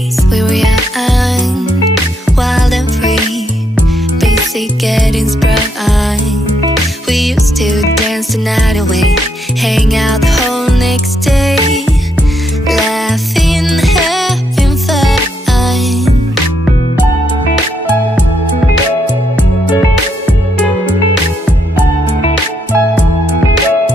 Where we are, wild and free, busy getting sprung.